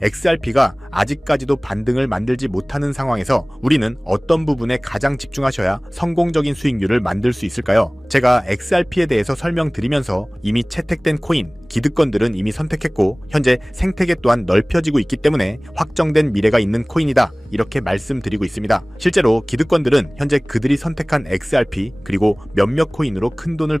XRP가 아직까지도 반등을 만들지 못하는 상황에서 우리는 어떤 부분에 가장 집중하셔야 성공적인 수익률을 만들 수 있을까요? 제가 XRP에 대해서 설명드리면서 이미 채택된 코인, 기득권들은 이미 선택했고 현재 생태계 또한 넓혀지고 있기 때문에 확정된 미래가 있는 코인이다 이렇게 말씀드리고 있습니다. 실제로 기득권들은 현재 그들이 선택한 XRP 그리고 몇몇 코인으로 큰 돈을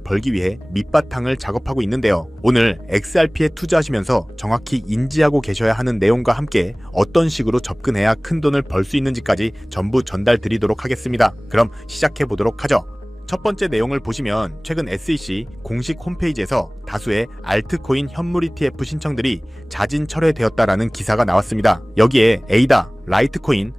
벌기 위해 밑바탕을 작업하고 있는데요. 오늘 XRP에 투자하시면서 정확히 인지하고 계셔야 하는 내용과 함께 어떤 식으로 접근해야 큰 돈을 벌 수 있는지까지 전부 전달 드리도록 하겠습니다. 그럼 시작해 보도록 하죠. 첫 번째 내용을 보시면 최근 SEC 공식 홈페이지에서 다수의 알트코인 현물 ETF 신청들이 자진 철회되었다라는 기사가 나왔습니다. 여기에 에이다, 라이트코인,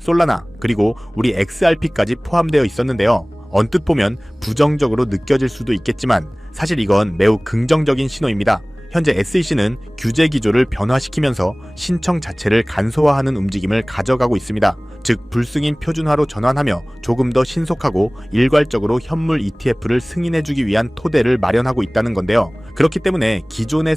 솔라나, 그리고 우리 XRP까지 포함되어 있었는데요. 언뜻 보면 부정적으로 느껴질 수도 있겠지만 사실 이건 매우 긍정적인 신호입니다. 현재 SEC는 규제 기조를 변화시키면서 신청 자체를 간소화하는 움직임을 가져가고 있습니다. 즉 불승인 표준화로 전환하며 조금 더 신속하고 일괄적으로 현물 ETF를 승인해주기 위한 토대를 마련하고 있다는 건데요. 그렇기 때문에 기존의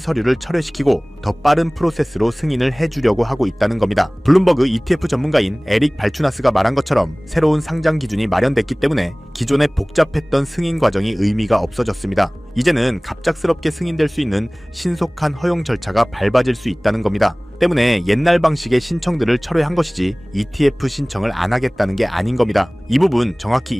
서류를 철회시키고 더 빠른 프로세스로 승인을 해주려고 하고 있다는 겁니다. 블룸버그 ETF 전문가인 에릭 발추나스가 말한 것처럼 새로운 상장 기준이 마련됐기 때문에 기존의 복잡했던 승인 과정이 의미가 없어졌습니다. 이제는 갑작스럽게 승인될 수 있는 신속한 허용 절차가 밟아질 수 있다는 겁니다. 때문에 옛날 방식의 신청들을 철회한 것이지 ETF 신청을 안 하겠다는 게 아닌 겁니다. 이 부분 정확히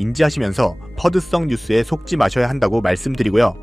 인지하시면서 퍼드성 뉴스에 속지 마셔야 한다고 말씀드리고요.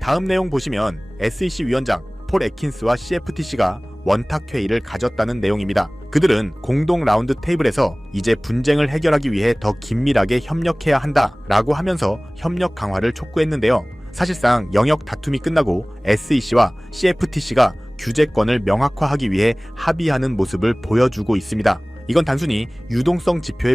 다음 내용 보시면 SEC 위원장 폴 에킨스와 CFTC가 원탁 회의를 가졌다는 내용입니다. 그들은 공동 라운드 테이블에서 이제 분쟁을 해결하기 위해 더 긴밀하게 협력해야 한다 라고 하면서 협력 강화를 촉구했는데요. 사실상 영역 다툼이 끝나고 SEC와 CFTC가 규제권을 명확화하기 위해 합의하는 모습을 보여주고 있습니다. 이건 단순히 유동성 지표의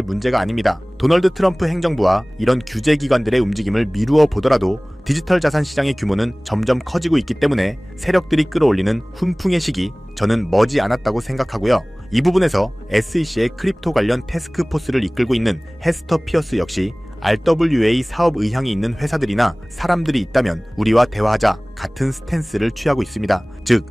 문제가 아닙니다. 도널드 트럼프 행정부와 이런 규제 기관들의 움직임을 미루어 보더라도 디지털 자산 시장의 규모는 점점 커지고 있기 때문에 세력들이 끌어올리는 훈풍의 시기 저는 머지 않았다고 생각하고요. 이 부분에서 SEC의 크립토 관련 테스크포스를 이끌고 있는 헤스터 피어스 역시 RWA 사업 의향이 있는 회사들이나 사람들이 있다면 우리와 대화하자 같은 스탠스를 취하고 있습니다. 즉,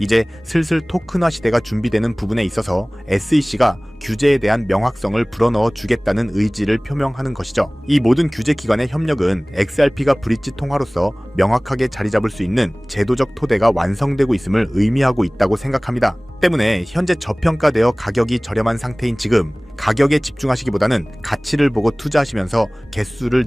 이제 슬슬 토큰화 시대가 준비되는 부분에 있어서 SEC가 규제에 대한 명확성을 불어넣어 주겠다는 의지를 표명하는 것이죠. 이 모든 규제 기관의 협력은 XRP가 브릿지 통화로서 명확하게 자리 잡을 수 있는 제도적 토대가 완성되고 있음을 의미하고 있다고 생각합니다. 때문에 현재 저평가되어 가격이 저렴한 상태인 지금 가격에 집중하시기보다는 가치를 보고 투자하시면서 개수를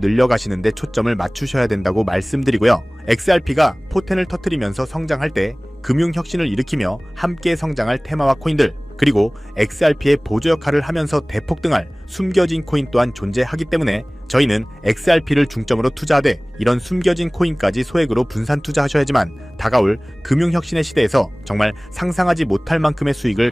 늘려가시는데 초점을 맞추셔야 된다고 말씀드리고요. XRP가 포텐을 터트리면서 성장할 때 금융 혁신을 일으키며 함께 성장할 테마와 코인들 그리고 XRP의 보조 역할을 하면서 대폭 등할 숨겨진 코인 또한 존재하기 때문에 저희는 XRP를 중점으로 투자하되 이런 숨겨진 코인까지 소액으로 분산 투자하셔야지만 다가올 금융혁신의 시대에서 정말 상상하지 못할 만큼의 수익을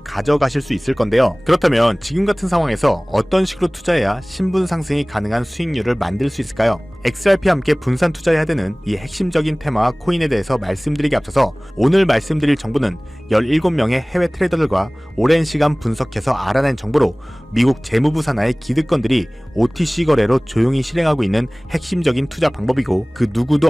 가져가실 수 있을 건데요. 그렇다면 지금 같은 상황에서 어떤 식으로 투자해야 신분 상승이 가능한 수익률을 만들 수 있을까요? XRP와 함께 분산 투자해야 되는 이 핵심적인 테마와 코인에 대해서 말씀드리기 앞서서 오늘 말씀드릴 정보는 17명의 해외 트레이더들과 오랜 시간 분석해서 알아낸 정보로 미국 재무부 산하의 기득권들이 OTC 거래로 조용히 실행하고 있는 핵심적인 투자 방법이고 그 누구도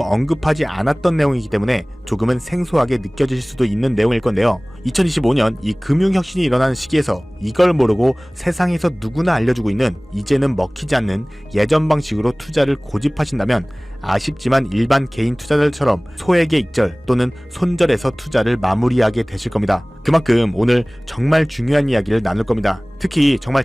언급하지 않았던 내용이기 때문에 조금은 생소하게 느껴질 수도 있는 내용일 건데요. 2025년 이 금융혁신이 일어나는 시기에서 이걸 모르고 세상에서 누구나 알려주고 있는 이제는 먹히지 않는 예전 방식으로 투자를 고집하 신다면 아쉽지만 일반 개인 투자자들처럼 소액의 익절 또는 손절해서 투자를 마무리하게 되실 겁니다. 그만큼 오늘 정말 중요한 이야기를 나눌 겁니다. 특히 정말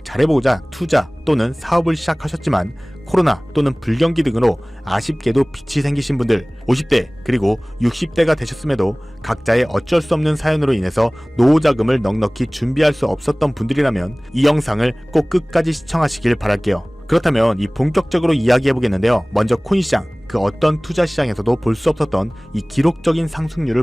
잘해보고자 투자 또는 사업을 시작하셨지만 코로나 또는 불경기 등으로 아쉽게도 빛이 생기신 분들 50대 그리고 60대가 되셨음에도 각자의 어쩔 수 없는 사연으로 인해서 노후 자금을 넉넉히 준비할 수 없었던 분들이라면 이 영상을 꼭 끝까지 시청하시길 바랄게요. 그렇다면 이 본격적으로 이야기해 보겠는데요. 먼저 코인 시장 그 어떤 투자 시장에서도 볼 수 없었던 이 기록적인 상승률을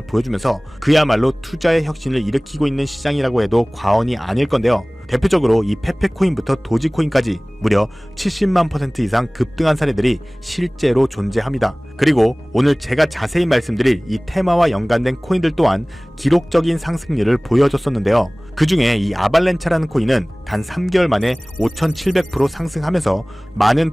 보여주면서 그야말로 투자의 혁신을 일으키고 있는 시장이라고 해도 과언이 아닐 건데요. 대표적으로 이 페페코인부터 도지코인까지 무려 70만 퍼센트 이상 급등한 사례들이 실제로 존재합니다. 그리고 오늘 제가 자세히 말씀드릴 이 테마와 연관된 코인들 또한 기록적인 상승률을 보여줬었는데요. 그 중에 이 아발렌차라는 코인은 단 3개월 만에 5,700% 상승하면서 많은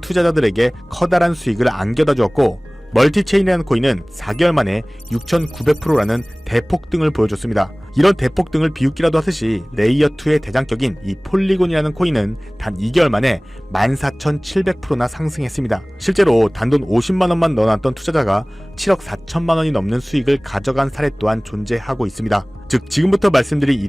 투자자들에게 커다란 수익을 안겨다 주었고 멀티체인이라는 코인은 4개월 만에 6,900%라는 대폭등을 보여줬습니다. 이런 대폭 등을 비웃기라도 하듯이 레이어2의 대장격인 이 폴리곤이라는 코인은 단 2개월 만에 14,700%나 상승했습니다. 실제로 단돈 50만원만 넣어놨던 투자자가 7억 4천만원이 넘는 수익을 가져간 사례 또한 존재하고 있습니다. 즉 지금부터 말씀드릴 이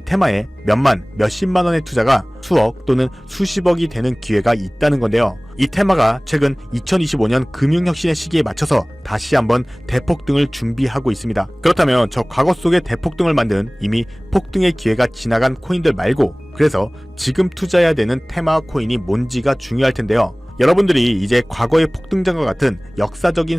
테마에 몇만, 몇십만 원의 투자가 수억 또는 수십억이 되는 기회가 있다는 건데요. 이 테마가 최근 2025년 금융혁신의 시기에 맞춰서 다시 한번 대폭등을 준비하고 있습니다. 그렇다면 저 과거 속의 대폭등을 만든 이미 폭등의 기회가 지나간 코인들 말고 그래서 지금 투자해야 되는 테마 코인이 뭔지가 중요할 텐데요. 여러분들이 이제 과거의 폭등장과 같은 역사적인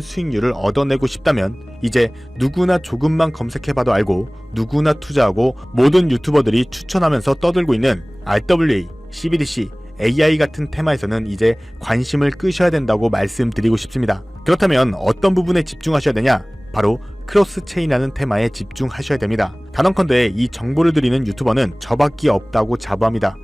수익률을 얻어내고 싶다면 이제 누구나 조금만 검색해봐도 알고 누구나 투자하고 모든 유튜버들이 추천하면서 떠들고 있는 RWA, CBDC, AI 같은 테마에서는 이제 관심을 끄셔야 된다고 말씀드리고 싶습니다. 그렇다면 어떤 부분에 집중하셔야 되냐? 바로 크로스 체인이라는 테마에 집중하셔야 됩니다. 단언컨대 이 정보를 드리는 유튜버는 저밖에 없다고 자부합니다.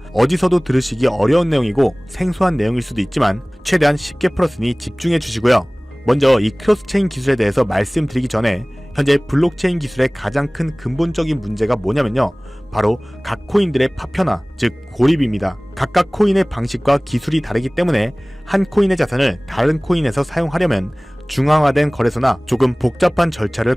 어디서도 들으시기 어려운 내용이고 생소한 내용일 수도 있지만 최대한 쉽게 풀었으니 집중해 주시고요. 먼저 이 크로스 체인 기술에 대해서 말씀드리기 전에 현재 블록체인 기술의 가장 큰 근본적인 문제가 뭐냐면요. 바로 각 코인들의 파편화, 즉 고립입니다. 각각 코인의 방식과 기술이 다르기 때문에 한 코인의 자산을 다른 코인에서 사용하려면 중앙화된 거래소나 조금 복잡한 절차를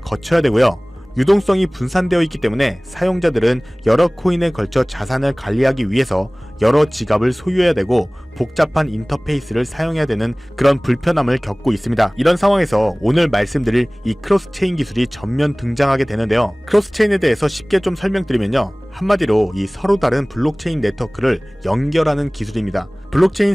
거쳐야 되고요. 유동성이 분산되어 있기 때문에 사용자들은 여러 코인에 걸쳐 자산을 관리하기 위해서 여러 지갑을 소유해야 되고 복잡한 인터페이스를 사용해야 되는 그런 불편함을 겪고 있습니다. 이런 상황에서 오늘 말씀드릴 이 크로스체인 기술이 전면 등장하게 되는데요. 크로스체인에 대해서 쉽게 좀 설명드리면요. 한마디로 이 서로 다른 블록체인 네트워크를 연결하는 기술입니다. 블록체인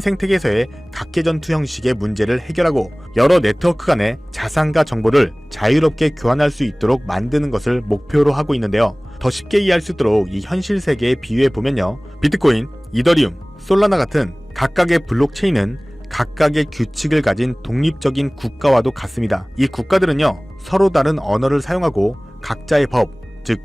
생태계에서의 각계전투 형식의 문제를 해결하고 여러 네트워크 간의 자산과 정보를 자유롭게 교환할 수 있도록 만드는 것을 목표로 하고 있는데요. 더 쉽게 이해할 수 있도록 이 현실 세계에 비유해 보면요. 비트코인, 이더리움, 솔라나 같은 각각의 블록체인은 각각의 규칙을 가진 독립적인 국가와도 같습니다. 이 국가들은요, 서로 다른 언어를 사용하고 각자의 법, 즉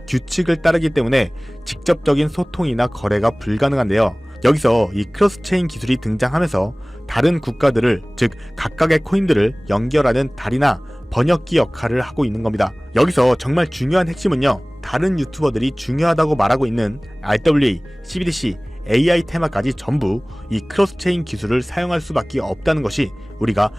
규칙을 따르기 때문에 직접적인 소통이나 거래가 불가능한데요. 여기서 이 크로스체인 기술이 등장하면서 다른 국가들을 즉 각각의 코인들을 연결하는 다리나 번역기 역할을 하고 있는 겁니다. 여기서 정말 중요한 핵심은요. 다른 유튜버들이 중요하다고 말하고 있는 RWA, CBDC, AI 테마까지 전부 이 크로스체인 기술을 사용할 수밖에 없다는 것이 우리가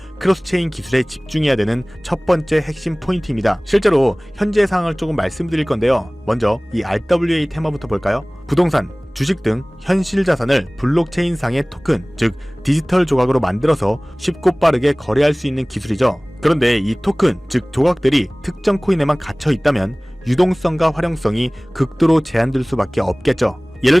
크로스체인 기술에 집중해야 되는 첫 번째 핵심 포인트입니다. 실제로 현재 상황을 조금 말씀드릴 건데요. 먼저 이 RWA 테마부터 볼까요? 부동산, 주식 등 현실 자산을 블록체인 상의 토큰, 즉 디지털 조각으로 만들어서 쉽고 빠르게 거래할 수 있는 기술이죠. 그런데 이 토큰, 즉 조각들이 특정 코인에만 갇혀 있다면 유동성과 활용성이 극도로 제한될 수밖에 없겠죠. 예를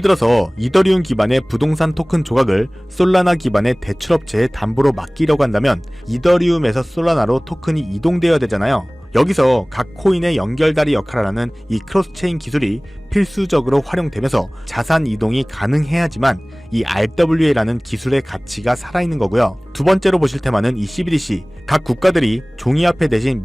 들어서 이더리움 기반의 부동산 토큰 조각을 솔라나 기반의 대출업체에 담보로 맡기려고 한다면 이더리움에서 솔라나로 토큰이 이동되어야 되잖아요. 여기서 각 코인의 연결다리 역할을 하는 이 크로스체인 기술이 필수적으로 활용되면서 자산 이동이 가능해야지만 이 RWA라는 기술의 가치가 살아있는 거고요. 두 번째로 보실 테마는 이 CBDC. 각 국가들이 종이화폐 대신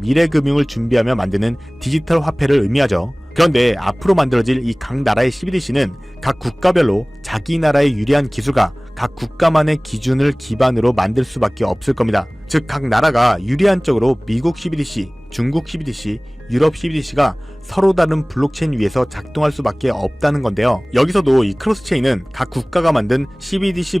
미래금융을 준비하며 만드는 디지털 화폐를 의미하죠. 그런데 앞으로 만들어질 이 각 나라의 CBDC는 각 국가별로 자기 나라의 유리한 기술과 각 국가만의 기준을 기반으로 만들 수밖에 없을 겁니다. 즉 각 나라가 유리한 쪽으로 미국 CBDC, 중국 CBDC, 유럽 CBDC가 서로 다른 블록체인 위에서 작동할 수밖에 없다는 건데요. 여기서도 이 크로스체인은 각 국가가 만든 CBDC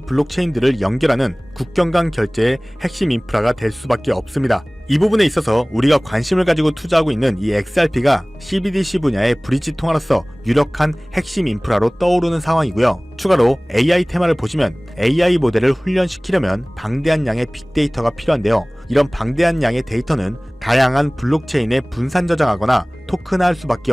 블록체인들을 연결하는 국경 간 결제의 핵심 인프라가 될 수밖에 없습니다. 이 부분에 있어서 우리가 관심을 가지고 투자하고 있는 이 XRP가 CBDC 분야의 브릿지 통화로서 유력한 핵심 인프라로 떠오르는 상황이고요. 추가로 AI 테마를 보시면 AI 모델을 훈련시키려면 방대한 양의 빅데이터가 필요한데요. 이런 방대한 양의 데이터는 다양한 블록체인에 분산 저장하거나 토큰화할 수밖에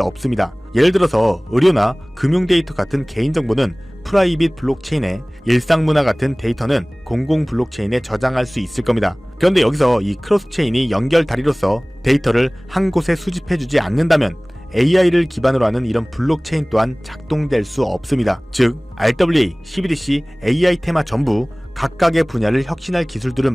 없습니다. 예를 들어서 의료나 금융 데이터 같은 개인정보는 프라이빗 블록체인에 일상 문화 같은 데이터는 공공 블록체인에 저장할 수 있을 겁니다. 그런데 여기서 이 크로스체인이 연결 다리로서 데이터를 한 곳에 수집해주지 않는다면 AI를 기반으로 하는 이런 블록체인 또한 작동될 수 없습니다. 즉, RWA, CBDC, AI 테마 전부 각각의 분야를 혁신할 기술들은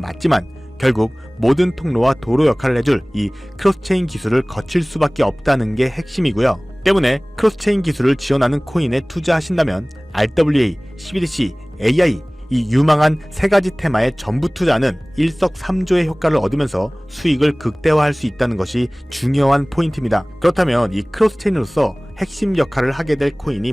맞지만 결국 모든 통로와 도로 역할을 해줄 이 크로스체인 기술을 거칠 수밖에 없다는 게 핵심이고요. 때문에 크로스체인 기술을 지원하는 코인에 투자하신다면 RWA, CBDC, AI 이 유망한 세 가지 테마에 전부 투자는 일석삼조의 효과를 얻으면서 수익을 극대화할 수 있다는 것이 중요한 포인트입니다. 그렇다면 이 크로스체인으로서 핵심 역할을 하게 될 코인이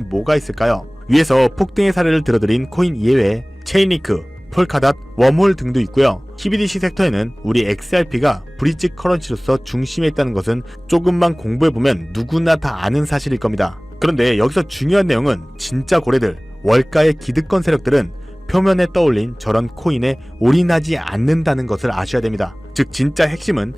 뭐가 있을까요? 위에서 폭등의 사례를 들어드린 코인 이외에 체인리크, 폴카닷, 웜홀 등도 있고요. CBDC 섹터에는 우리 XRP가 브릿지 커런시로서 중심에 있다는 것은 조금만 공부해보면 누구나 다 아는 사실일 겁니다. 그런데 여기서 중요한 내용은 진짜 고래들, 월가의 기득권 세력들은 표면에 떠올린 저런 코인에 올인하지 않는다는 것을 아셔야 됩니다. 즉 진짜 핵심은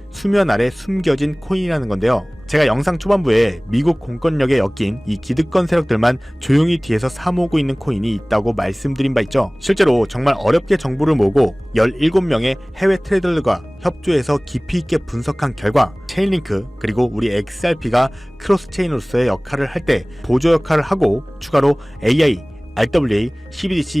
수면 아래 숨겨진 코인이라는 건데요. 제가 영상 초반부에 미국 공권력에 엮인 이 기득권 세력들만 조용히 뒤에서 사모으고 있는 코인이 있다고 말씀드린 바 있죠. 실제로 정말 어렵게 정보를 모으고 17명의 해외 트레이더들과 협조해서 깊이 있게 분석한 결과 체인링크 그리고 우리 XRP가 크로스 체인으로서의 역할을 할 때 보조 역할을 하고 추가로 AI RWA, CBDC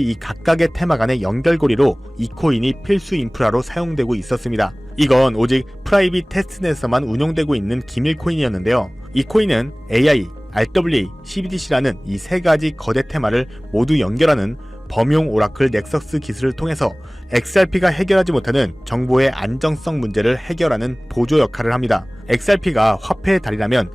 이 각각의 테마 간의 연결고리로 이 코인이 필수 인프라로 사용되고 있었습니다. 이건 오직 프라이빗 테스트넷에서만 운용되고 있는 기밀 코인이었는데요. 이 코인은 AI, RWA, CBDC라는 이 세 가지 거대 테마를 모두 연결하는 범용 오라클 넥서스 기술을 통해서 XRP가 해결하지 못하는 정보의 안정성 문제를 해결하는 보조 역할을 합니다. XRP가 화폐의 달이라면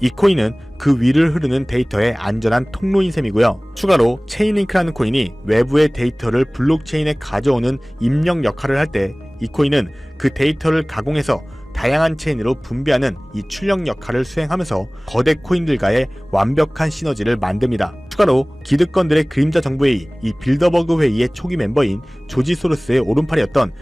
이 코인은 그 위를 흐르는 데이터의 안전한 통로인 셈이고요. 추가로 체인링크라는 코인이 외부의 데이터를 블록체인에 가져오는 입력 역할을 할 때 이 코인은 그 데이터를 가공해서 다양한 체인으로 분배하는 이 출력 역할을 수행하면서 거대 코인들과의 완벽한 시너지를 만듭니다. 추가로 기득권들의 그림자 정부회의, 이 빌더버그 회의의 초기 멤버인 조지 소로스의 오른팔이었던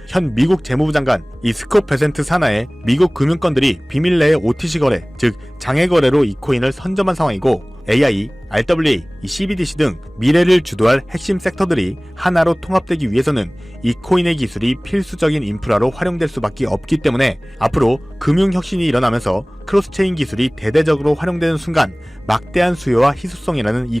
현 미국 재무부 장관 이 스콧 베센트 산하의 미국 금융권들이 비밀 내의 OTC 거래, 즉 장애 거래로 이 코인을 선점한 상황이고 AI, RWA, 이 CBDC 등 미래를 주도할 핵심 섹터들이 하나로 통합되기 위해서는 이 코인의 기술이 필수적인 인프라로 활용될 수밖에 없기 때문에 앞으로 금융 혁신이 일어나면서 크로스체인 기술이 대대적으로 활용되는 순간 막대한 수요와 희소성이라는 이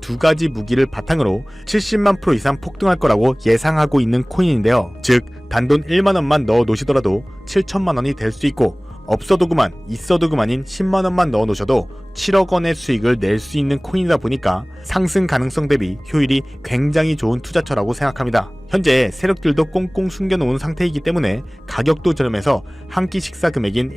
두 가지 무기를 바탕으로 70만 프로 이상 폭등할 거라고 예상하고 있는 코인인데요. 즉 단돈 1만 원만 넣어 놓으시더라도 7천만 원이 될 수 있고 없어도 그만, 있어도 그만인 10만 원만 넣어 놓으셔도 7억 원의 수익을 낼 수 있는 코인이다 보니까 상승 가능성 대비 효율이 굉장히 좋은 투자처라고 생각합니다. 현재 세력들도 꽁꽁 숨겨놓은 상태이기 때문에 가격도 저렴해서 한 끼 식사 금액인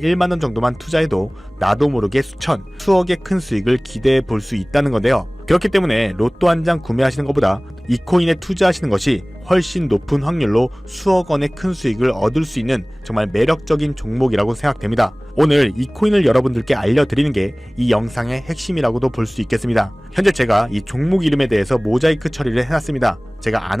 1만 원 정도만 투자해도 나도 모르게 수천, 수억의 큰 수익을 기대해 볼 수 있다는 건데요. 그렇기 때문에 로또 한 장 구매하시는 것보다 이 코인에 투자하시는 것이 훨씬 높은 확률로 수억 원의 큰 수익을 얻을 수 있는 정말 매력적인 종목이라고 생각됩니다. 오늘 이 코인을 여러분들께 알려드리는 게 이 영상의 핵심이라고도 볼 수 있겠습니다. 현재 제가 이 종목 이름에 대해서 모자이크 처리를 해놨습니다. 제가 안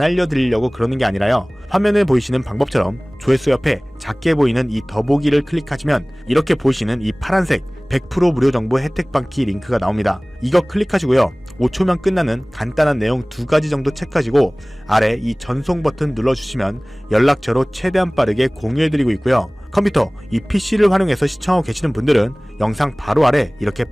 알려드리려고 그러는 게 아니라요. 화면에 보이시는 방법처럼 조회수 옆에 작게 보이는 이 더보기를 클릭하시면 이렇게 보이시는 이 파란색 100% 무료 정보 혜택 받기 링크가 나옵니다. 이거 클릭하시고요. 5초면 끝나는 간단한 내용 두 가지 정도 체크하시고 아래 이 전송 버튼 눌러주시면 연락처로 최대한 빠르게 공유해드리고 있고요. 컴퓨터, 이 PC를 활용해서 시청하고 계시는 분들은 영상 바로 아래 이렇게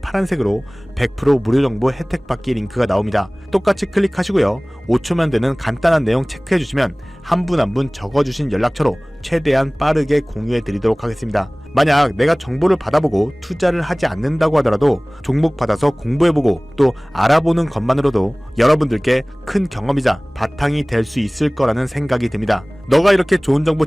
파란색으로 100% 무료 정보 혜택 받기 링크가 나옵니다. 똑같이 클릭하시고요. 5초면 되는 간단한 내용 체크해 주시면 한 분 한분 적어주신 연락처로 최대한 빠르게 공유해 드리도록 하겠습니다. 만약 내가 정보를 받아보고 투자를 하지 않는다고 하더라도 종목 받아서 공부해보고 또 알아보는 것만으로도 여러분들께 큰 경험이자 바탕이 될 수 있을 거라는 생각이 듭니다. 너가 이렇게 좋은 정보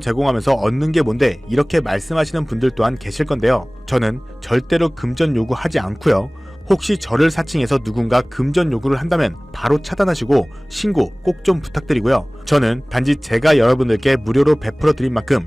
제공하면서 얻는 게 뭔데 이렇게 말씀하시는 분들 또한 계실 건데요. 저는 절대로 금전 요구하지 않고요. 혹시 저를 사칭해서 누군가 금전 요구를 한다면 바로 차단하시고 신고 꼭 좀 부탁드리고요. 저는 단지 제가 여러분들께 무료로 베풀어 드린 만큼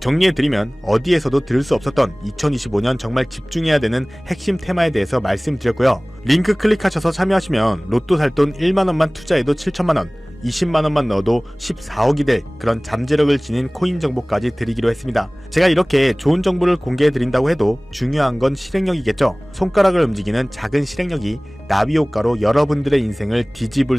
정리해드리면 어디에서도 들을 수 없었던 2025년 정말 집중해야 되는 핵심 테마에 대해서 말씀드렸고요. 링크 클릭하셔서 참여하시면 로또 살 돈 1만원만 투자해도 7천만원, 20만 원만 넣어도 14억이 될 그런 잠재력을 지닌 코인 정보까지 드리기로 했습니다. 제가 이렇게 좋은 정보를 공개해 드린다고 해도 중요한 건 실행력이겠죠. 손가락을 움직이는 작은 실행력이 나비 효과로 여러분들의 인생을 뒤집을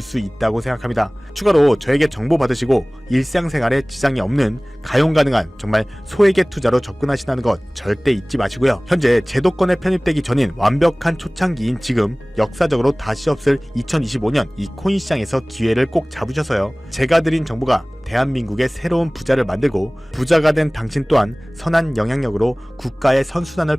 수 있다고 생각합니다. 추가로 저에게 정보 받으시고 일상생활에 지장이 없는 가용 가능한 정말 소액의 투자로 접근하신다는 것 절대 잊지 마시고요. 현재 제도권에 편입되기 전인 완벽한 초창기인 지금 역사적으로 다시 없을 2025년 이 코인 시장에서 기회를 꼭 잡으 셔서요. 제가 드린 정보가 대한민국의 새로운 부자를 만들고 부자가 된 당신 또한 선한 영향력으로 국가의 선수단을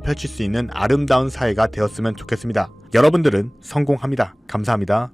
펼칠 수 있는 아름다운 사회가 되었으면 좋겠습니다. 여러분들은 성공합니다. 감사합니다.